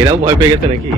এরাও ভয় পেয়ে গেছে নাকি?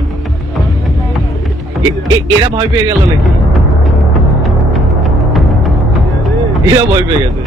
এরা ভয় পেয়ে গেল নাকি? এরা ভয় পেয়ে গেছে।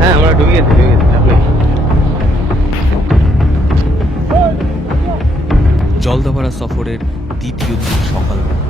হ্যাঁ আমরা ঢুকে গেছি ঢুকে গেছি। জলদাপাড়া সফরের দ্বিতীয় দিন সকালবেলা।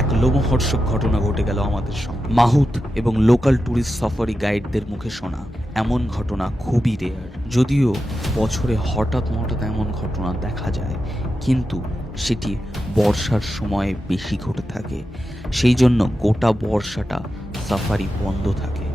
এক লোমহর্ষক ঘটনা ঘটে গেল আমাদের সঙ্গে। মাহুত এবং লোকাল ট্যুরিস্ট সফারি গাইডদের মুখে শোনা, এমন ঘটনা খুবই রেয়ার যদিও বছরে হঠাৎ হঠাৎ এমন ঘটনা দেখা যায়, কিন্তু সেটি বর্ষার সময়ে বেশি ঘটে থাকে। সেই জন্য গোটা বর্ষাটা সাফারি বন্ধ থাকে।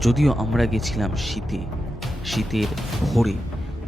যদিও আমরা গেছিলাম শীতে, শীতের ভোরে,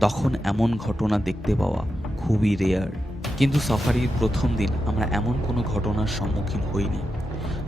তখন এমন ঘটনা দেখতে পাওয়া খুবই রেয়ার কিন্তু সাফারির প্রথম দিন আমরা এমন কোনো ঘটনার সম্মুখীন হইনি।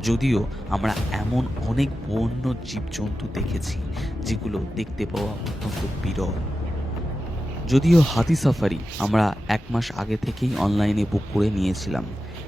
যদিও আমরা এমন অনেক বন্য জীবজন্তু দেখেছি, যেগুলো দেখতে পাওয়া অত্যন্ত বিরল। যদিও হাতি সাফারি আমরা এক মাস আগে থেকেই অনলাইনে বুক করে নিয়েছিলাম,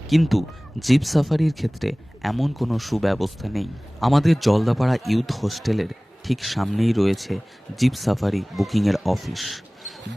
কিন্তু জিপ সাফারির ক্ষেত্রে এমন কোনো সুব্যবস্থা নেই। আমাদের জলদাপাড়া ইউথ হোস্টেলের ঠিক সামনেই রয়েছে জিপ সাফারি বুকিংয়ের অফিস।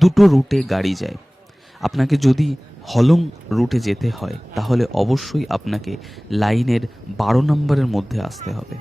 দুটো রুটে গাড়ি যায়। আপনাকে যদি হলং রুটে যেতে হয়, তাহলে অবশ্যই আপনাকে লাইনের বারো নম্বরের মধ্যে আসতে হবে।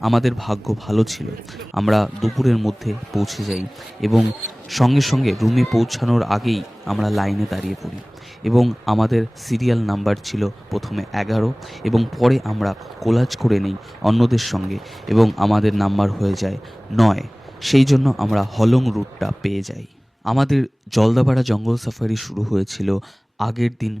আমাদের ভাগ্য ভালো ছিল। আমরা দুপুরের মধ্যে পৌঁছে যাই এবং সঙ্গে সঙ্গে রুমে পৌঁছানোর আগেই আমরা লাইনে দাঁড়িয়ে পড়ি এবং আমাদের সিরিয়াল নাম্বার ছিল প্রথমে এগারো এবং পরে আমরা কোলাজ করে নিই অন্যদের সঙ্গে এবং আমাদের নাম্বার হয়ে যায় নয়। সেই জন্য আমরা হলং রুটটা পেয়ে যাই। আমাদের জলদাপাড়া জঙ্গল সাফারি শুরু হয়েছিল আগের দিন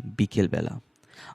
বিকেলবেলা।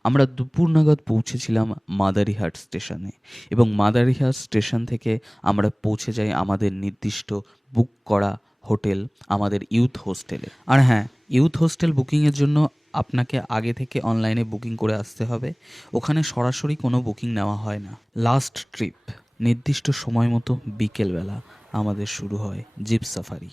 আমরা দুপুর নাগাদ পৌঁছেছিলাম মাদারিহাট স্টেশনে এবং মাদারিহাট স্টেশন থেকে আমরা পৌঁছে যাই আমাদের নির্দিষ্ট বুক করা হোটেল, আমাদের ইউথ হোস্টেলে। আর হ্যাঁ ইউথ হোস্টেল বুকিংয়ের জন্য আপনাকে আগে থেকে অনলাইনে বুকিং করে আসতে হবে। ওখানে সরাসরি কোনো বুকিং নেওয়া হয় না। লাস্ট ট্রিপ, নির্দিষ্ট সময় মতো বিকেলবেলা আমাদের শুরু হয় জিপ সাফারি।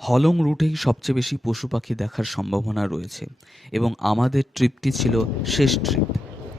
হলং রুটেই সবচেয়ে বেশি পশু পাখি দেখার সম্ভাবনা রয়েছে এবং আমাদের ট্রিপটি ছিল শেষ ট্রিপ,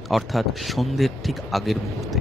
অর্থাৎ সন্ধ্যের ঠিক আগের মুহূর্তে।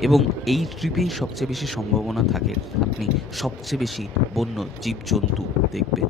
এবং এই ট্রিপেই সবচেয়ে বেশি সম্ভাবনা থাকে, আপনি সবচেয়ে বেশি বন্য জীবজন্তু দেখবেন।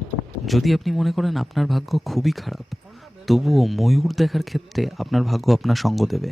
যদি আপনি মনে করেন আপনার ভাগ্য খুবই খারাপ, তবুও ময়ূর দেখার ক্ষেত্রে আপনার ভাগ্য আপনার সঙ্গ দেবে।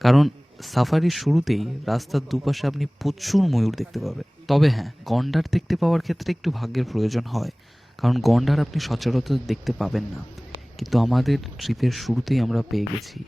কারণ সাফারির শুরুতেই রাস্তার দুপাশে আপনি প্রচুর ময়ূর দেখতে পাবেন। তবে হ্যাঁ গন্ডার দেখতে পাওয়ার ক্ষেত্রে একটু ভাগ্যের প্রয়োজন হয়। কারণ গন্ডার আপনি সচরাচর দেখতে পাবেন না। কিন্তু আমাদের ট্রিপের শুরুতেই আমরা পেয়ে গেছি।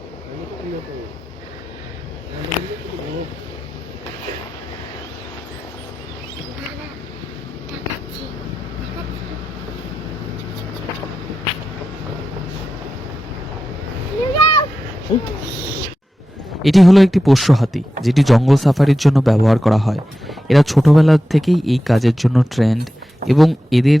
এটি হলো একটি পোষ্য হাতি, যেটি জঙ্গল সাফারির জন্য ব্যবহার করা হয়। এরা ছোটবেলা থেকেই এই কাজের জন্য ট্রেন্ড এবং এদের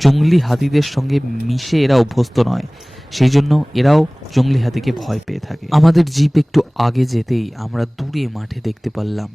জঙ্গলি হাতিদের সঙ্গে মিশে এরা অভ্যস্ত নয়। সেই জন্য এরাও জঙ্গলি হাতিকে ভয় পেয়ে থাকে। আমাদের জিপ একটু আগে যেতেই আমরা দূরে মাঠে দেখতে পারলাম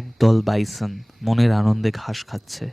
একদল বাইসন মনের আনন্দে ঘাস খাচ্ছে।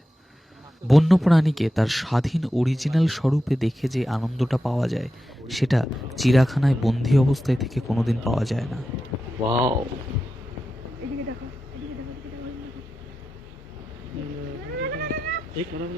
বন্য প্রাণীকে তার স্বাধীন অরিজিনাল স্বরূপে দেখে যে আনন্দটা পাওয়া যায় সেটা চিড়াখানায় বন্দি অবস্থায় থেকে কোনোদিন পাওয়া যায় না। ওয়াও।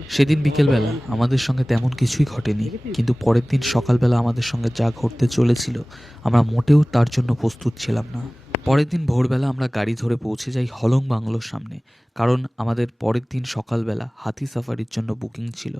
সেদিন বিকেলবেলা আমাদের সঙ্গে তেমন কিছুই ঘটেনি কিন্তু পরের দিন সকালবেলা আমাদের সঙ্গে যা ঘটতে চলেছিল আমরা মোটেও তার জন্য প্রস্তুত ছিলাম না। পরের দিন ভোরবেলা আমরা গাড়ি ধরে পৌঁছে যাই হলং বাংলোর সামনে কারণ আমাদের পরের দিন সকালবেলা হাতি সাফারির জন্য বুকিং ছিল।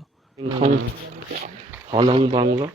হলং বাংলো?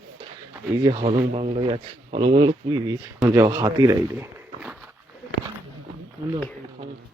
এই যে হলং বাংলোয় আছে। হলং বাংলো পুরি দিয়েছে। যাও হাতি রাইডে।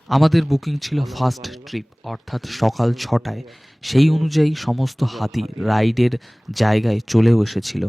আমাদের বুকিং ছিল ফার্স্ট ট্রিপ, অর্থাৎ সকাল ছটায়। সেই অনুযায়ী সমস্ত হাতি রাইডের জায়গায় চলেও এসেছিল।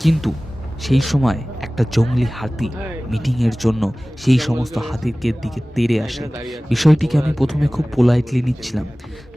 কিন্তু সেই সময় একটা জঙ্গলি হাতি মিটিংয়ের জন্য সেই সমস্ত হাতিকে দিকে তেড়ে আসে। বিষয়টিকে আমি প্রথমে খুব পোলাইটলি নিচ্ছিলাম।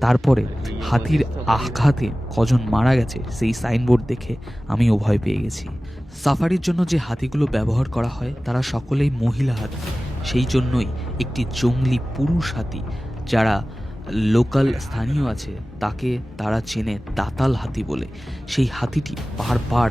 তারপরে হাতির আঘাতে কজন মারা গেছে সেই সাইনবোর্ড দেখে আমিও ভয় পেয়ে গেছি। সাফারির জন্য যে হাতিগুলো ব্যবহার করা হয়, তারা সকলেই মহিলা হাতি। সেই জন্যই একটি জঙ্গলি পুরুষ হাতি, যারা লোকাল স্থানীয় আছে, তাকে তারা চেনে দাতাল হাতি বলে। সেই হাতিটি বারবার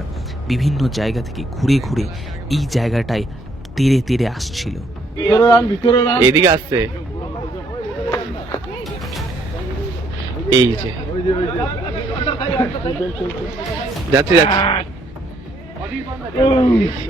বিভিন্ন জায়গা থেকে ঘুরে ঘুরে এই জায়গাটায় তেড়ে তেড়ে আসছিল। এদিকে আসছে। এই যে। যাচ্ছে যাচ্ছে।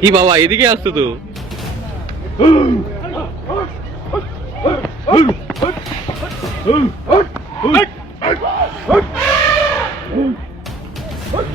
ই বাবা এদিকে আসতো তো।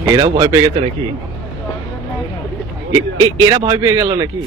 এরাও ভয় পেয়ে গেছে নাকি? এ- এ- এরা ভয় পেয়ে গেল নাকি?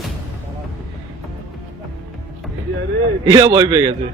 এরা ভয় পেয়ে গেছে।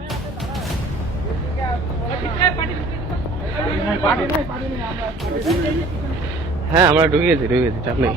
হ্যাঁ আমরা ঢুকে গেছি ঢুকে গেছি চাপ নেই।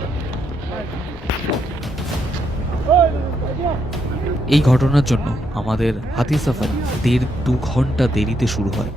এই ঘটনার জন্য আমাদের হাতি সাফারি দেড় দু ঘণ্টা দেরিতে শুরু হয়।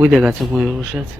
ওই দেখ আছে ময়ূর বসে আছে।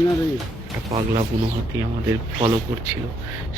একটা পাগলা বুনো হাতি আমাদের ফলো করছিল।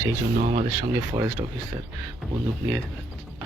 সেই জন্য আমাদের সঙ্গে ফরেস্ট অফিসার বন্দুক নিয়ে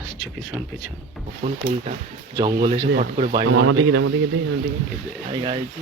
আসছে পিছন পিছন। কখন কোনটা? জঙ্গলে এসে ফট করে বাড়ি আমাদের। দিকে আমার দিকে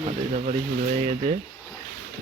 হাতের সাফারি শুরু হয়ে গেছে।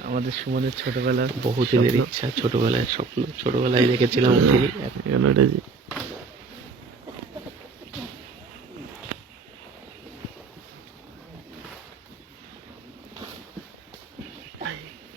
আমাদের সুমনের ছোটবেলার বহুদিনের ইচ্ছা ছোটবেলায় স্বপ্ন। ছোটবেলায় দেখেছিলাম ঠিক এখানে উঠেছি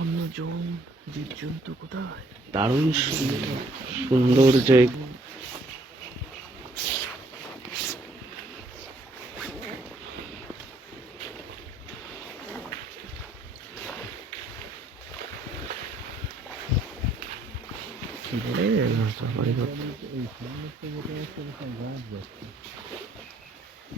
অন্যজন জীবজন্তু কোথায় দারুণ সুন্দর যে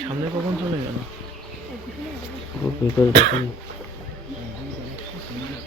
সামনে কখন চলে গেল?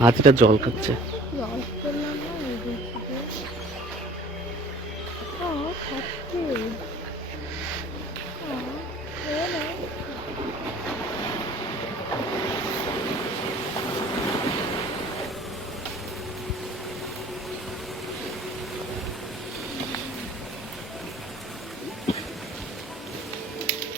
হাতিটা জল খাচ্ছে।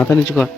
মাথা নিচু কর।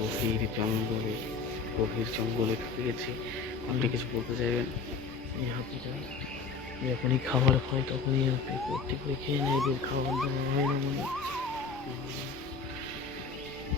গভীর জঙ্গলে গভীর জঙ্গলে ঢুকে গেছি। আপনি কিছু বলতে চাইবেন? এই হাতিটা যখনই খাবার হয় তখনই আপনি করতে করে খেয়ে নেয় এদের খাবার দাবার হয় না মনে।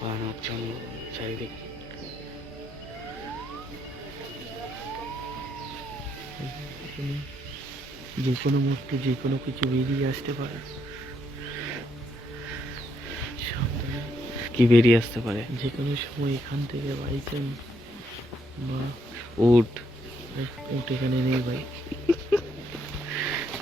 ভয়ানক জঙ্গল চারিদিকে। যে কোনো মুহূর্তে যে কোনো কিছু বেরিয়ে আসতে পারে। কি বেরিয়ে আসতে পারে? যে কোনো সময় এখান থেকে বাইকেন বা উট উঠ এখানে নেই ভাই।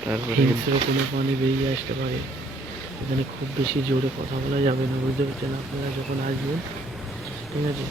তারপরে কোনো প্রাণী বেরিয়ে আসতে পারে। এখানে খুব বেশি জোরে কথা বলা যাবে না, বুঝতে পারছেন আপনারা যখন আসবেন? ঠিক আছে?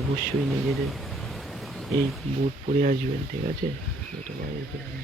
অবশ্যই নিজেদের এই বুট পরে আসবেন, ঠিক আছে?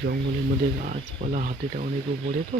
জঙ্গলের মধ্যে গাছপালা, হাতিটা অনেক উপরে তো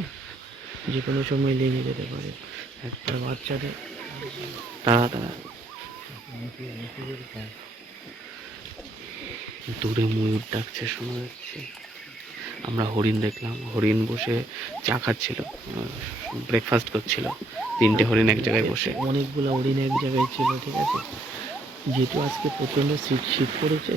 যে কোনো সময় লেগে যেতে পারে। একটা বাচ্চাদের তারা দূরে ময়ূর ডাকছে, শোনা যাচ্ছে। আমরা হরিণ দেখলাম। হরিণ বসে চা খাচ্ছিল ব্রেকফাস্ট করছিল। তিনটে হরিণ এক জায়গায় বসে। অনেকগুলো হরিণ এক জায়গায় ছিল, ঠিক আছে? যেহেতু আজকে প্রচণ্ড শীত শীত পড়েছে,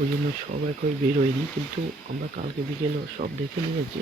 ওই জন্য সব এখন বেরোয়নি কিন্তু আমরা কালকে বিকেলেও সব দেখে নিয়েছি,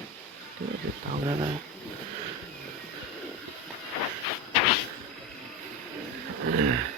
ঠিক আছে? তাও দাদা Yeah.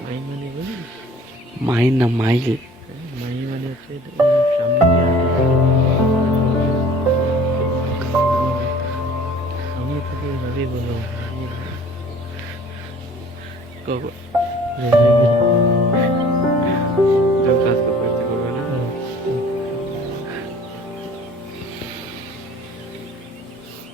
মাইন মানে বুঝলি মাইল না মাইল আমি তোকে এভাবেই বলব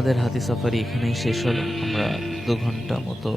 আমাদের হাতি সাফারি এখানেই শেষ হলো। আমরা দু ঘণ্টা মতো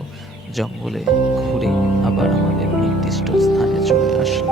জঙ্গলে ঘুরে আবার আমাদের নির্দিষ্ট স্থানে চলে আসলাম।